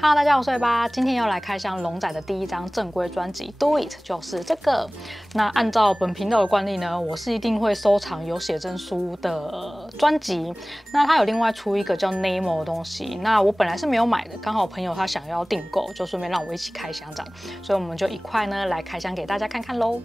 Hello，大家好，我是八，今天要来开箱龙仔的第一张正规专辑《Do It》，就是这个。那按照本频道的惯例呢，我是一定会收藏有写真书的专辑。那他有另外出一个叫 Nemo 的东西，那我本来是没有买的，刚好朋友他想要订购，就顺便让我一起开箱这样，所以我们就一块呢来开箱给大家看看喽。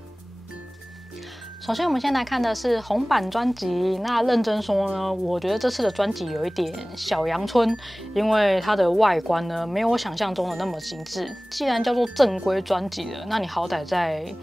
首先，我们先来看的是红版专辑。那认真说呢，我觉得这次的专辑有一点小阳春，因为它的外观呢没有我想象中的那么精致。既然叫做正规专辑了，那你好歹在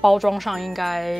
包装上应该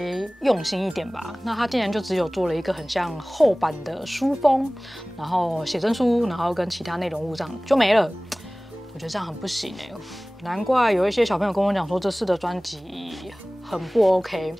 用心一点吧。那它竟然就只有做了一个很像厚版的书封，然后写真书，然后跟其他内容物这样就没了。我觉得这样很不行哎，难怪有一些小朋友跟我讲说这次的专辑很不 OK。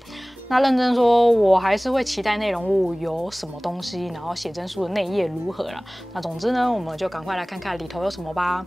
那认真说，我还是会期待内容物有什么东西，然后写真书的内页如何啦。那总之呢，我们就赶快来看看里头有什么吧。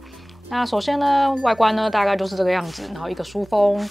那首先呢，外观呢大概就是这个样子，然后一个书封、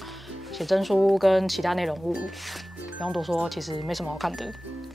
写真书跟其他内容物，不用多说，其实没什么好看的。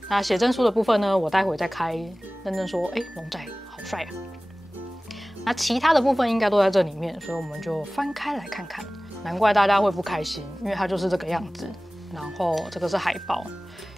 那写真书的部分呢，我待会再开。认真说，哎，龙仔好帅啊。那其他的部分应该都在这里面，所以我们就翻开来看看。难怪大家会不开心，因为它就是这个样子。然后这个是海报，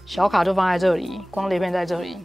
小卡就放在这里，光碟片在这里，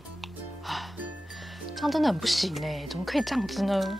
啊，这样真的很不行哎，怎么可以这样子呢？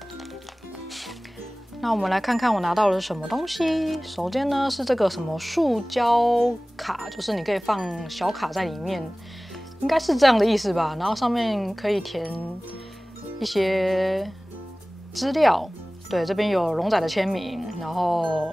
那我们来看看我拿到了什么东西。首先呢是这个什么塑胶卡，就是你可以放小卡在里面，应该是这样的意思吧。然后上面可以填一些资料，对，这边有龙仔的签名，然后。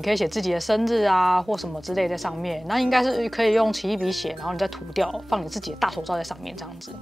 你可以写自己的生日啊，或什么之类在上面，那应该是可以用奇异笔写，然后你再涂掉，放你自己的大头照在上面这样子。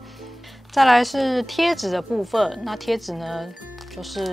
再来是贴纸的部分，那贴纸呢就是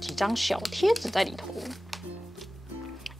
几张小贴纸在里头，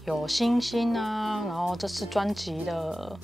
有星星啊，然后这是专辑的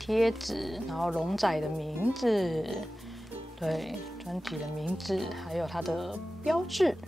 贴纸，然后龙仔的名字，对，专辑的名字，还有它的标志。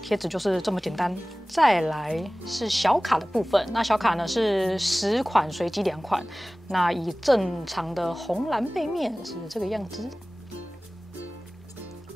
贴纸就是这么简单。再来是小卡的部分，那小卡呢是十款随机两款，那以正常的红蓝背面是这个样子，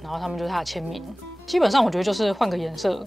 然后他们就是他的签名。基本上我觉得就是换个颜色，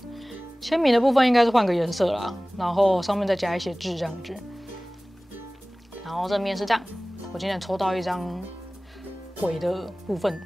签名的部分应该是换个颜色啦，然后上面再加一些字这样子。然后正面是这样，我今天抽到一张鬼的部分，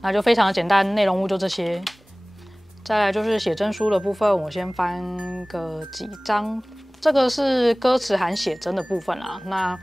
那就非常的简单，内容物就这些。再来就是写真书的部分，我先翻个几张。这个是歌词含写真的部分啦。那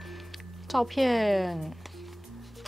照片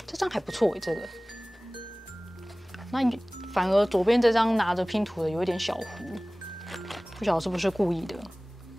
这张还不错诶，这个。那反而左边这张拿着拼图的有一点小糊，不晓得是不是故意的。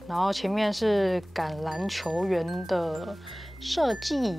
然后前面是橄榄球员的设计。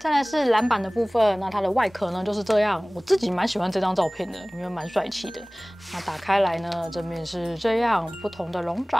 再来是蓝板的部分，那它的外壳呢就是这样，我自己蛮喜欢这张照片的，因为蛮帅气的。那打开来呢，正面是这样，不同的龙仔，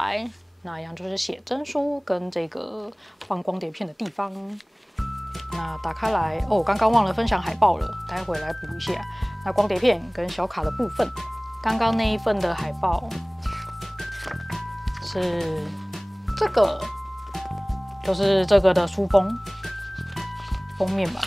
那一样就是写真书跟这个放光碟片的地方。那打开来，哦，刚刚忘了分享海报了，待会来补一下。那光碟片跟小卡的部分，刚刚那一份的海报是这个，就是这个的书封。封面吧，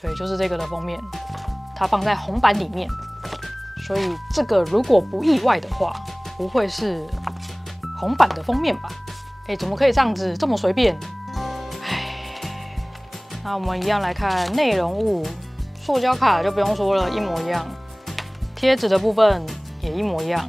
对，就是这个的封面，它放在红板里面，所以这个如果不意外的话，不会是红板的封面吧？哎，怎么可以这样子这么随便？哎，那我们一样来看内容物，塑胶卡就不用说了，一模一样，贴纸的部分也一模一样，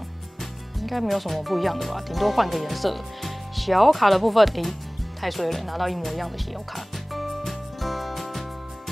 应该没有什么不一样的吧？顶多换个颜色。小卡的部分，哎，太衰了，拿到一模一样的小卡。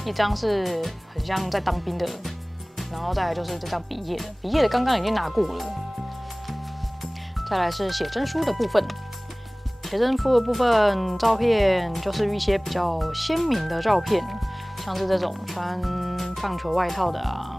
一张是很像在当兵的，然后再来就是这张毕业的，毕业的刚刚已经拿过了。再来是写真书的部分，写真书的部分照片就是一些比较鲜明的照片，像是这种穿棒球外套的啊，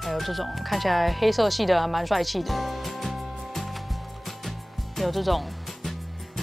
还有这种看起来黑色系的蛮帅气的，有这种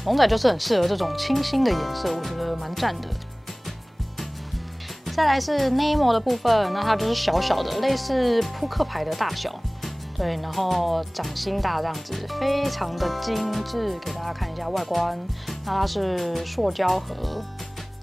龙仔就是很适合这种清新的颜色，我觉得蛮赞的。再来是 nemo 的部分那它就是小小的类似扑克牌的大小对然后掌心大这样子非常的精致给大家看一下外观。那它是塑胶盒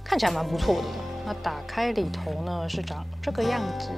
看起来蛮不错的那打开里头呢是长这个样子。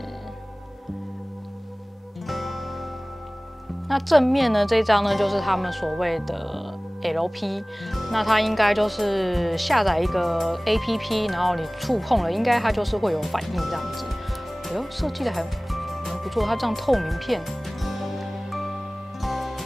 那正面呢这张呢就是他们所谓的 LP，那它应该就是下载一个 APP，然后你触碰了，应该它就是会有反应这样子。哎呦，设计的还蛮不错，它这样透明片，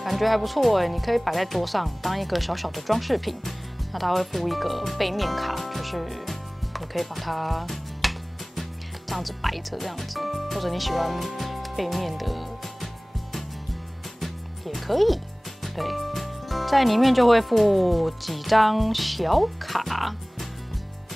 感觉还不错哎，你可以摆在桌上当一个小小的装饰品。那它会附一个背面卡，就是你可以把它这样子摆着，这样子，或者你喜欢背面的也可以。对，在里面就会附几张小卡。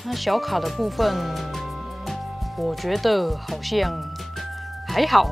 那小卡的部分，我觉得好像还好。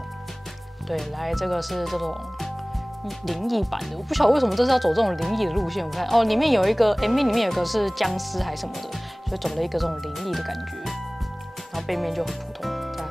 对，来，这个是这种。灵异版的，我不晓得为什么这是要走这种灵异的路线。我看哦，里面有一个 MV，里面有个是僵尸还是什么的，就走了一个这种灵异的感觉。然后背面就很普通，这样。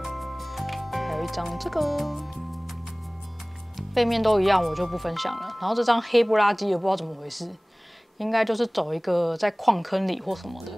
还有一张这个，背面都一样，我就不分享了。然后这张黑不拉几也不知道怎么回事，应该就是走一个在矿坑里或什么的。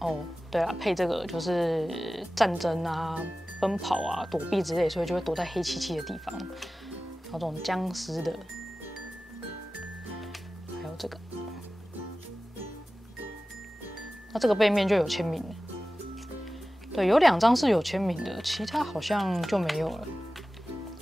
哦，对啊，配这个就是战争啊。奔跑啊，躲避之类，所以就会躲在黑漆漆的地方。然后这种僵尸的，还有这个，那这个背面就有签名。对，有两张是有签名的，其他好像就没有了。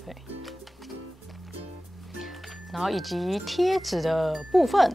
对，然后以及贴纸的部分，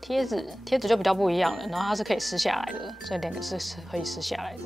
贴纸贴纸就比较不一样了，然后它是可以撕下来的，这两个是可以撕下来的。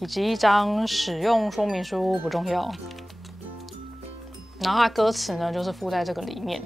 以及一张使用说明书不重要，然后它歌词呢就是附在这个里面，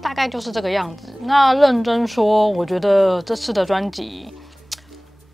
大概就是这个样子。那认真说，我觉得这次的专辑，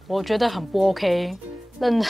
我觉得很不 OK，认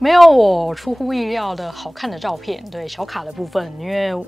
没有我出乎意料的好看的照片。对小卡的部分，因为。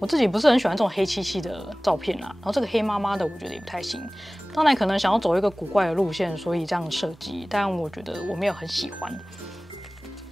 我自己不是很喜欢这种黑漆漆的照片啦，然后这个黑妈妈的，我觉得也不太行。当然可能想要走一个古怪的路线，所以这样设计，但我觉得我没有很喜欢。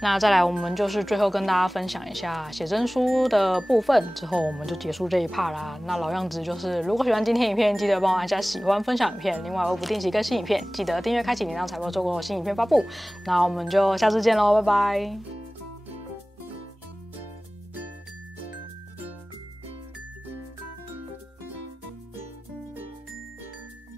那再来，我们就是最后跟大家分享一下写真书的部分，之后我们就结束这一 part 啦。那老样子就是，如果喜欢今天影片，记得帮我按下喜欢、分享影片。另外，我不定期更新影片，记得订阅、开启铃铛，才会错过新影片发布。那我们就下次见喽，拜拜。